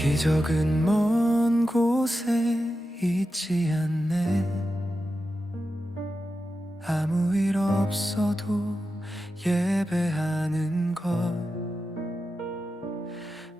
기적은 먼 곳에 있지 않네. 아무 일 없어도 예배하는 것.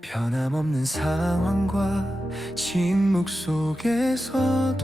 변함없는 상황과 침묵 속에서도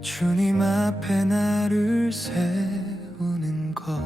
주님 앞에 나를 세우는 것.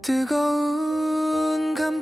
뜨거운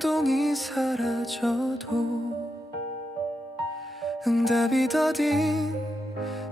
감동이 사라져도 응답이 더딘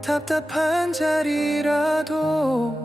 답답한 자리라도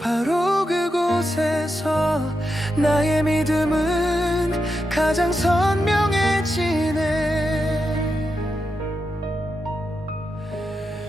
바로 그곳에서 나의 믿음은 가장 선명해지네.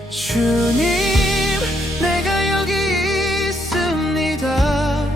주님 내가 여기 있습니다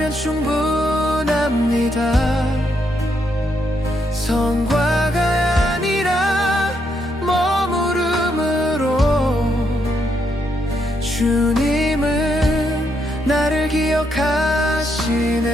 하나면 충분합니다. 성과가 아니라 머무름으로 주님은 나를 기억하시네.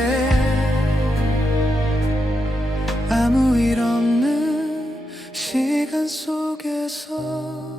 아무 일 없는 시간 속에서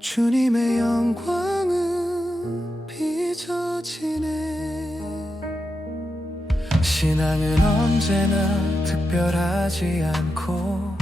주님의 영광은 빚어지네 신앙은 언제나 특별하지 않고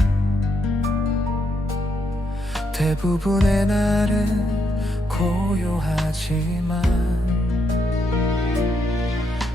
대부분의 날은 고요하지만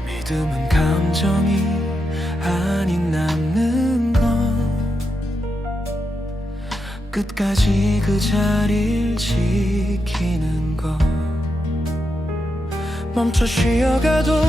믿음은 감정이 아닌 남는 것 끝까지 그 자리를 지키는 것. 멈춰 쉬어가도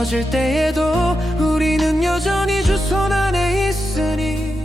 넘어질 때에도 우리는 여전히 주손 안에 있으니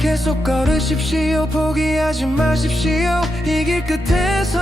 계속 걸으십시오 포기하지 마십시오. 이 길 끝에서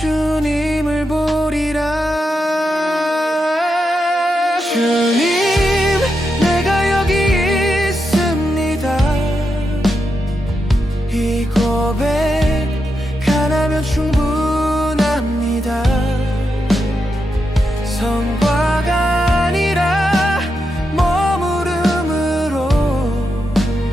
주님을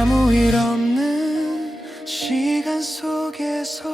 아무 일 없는 시간 속에서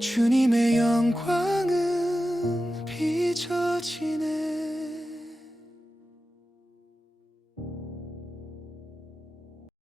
주님의 영광은 빚어지네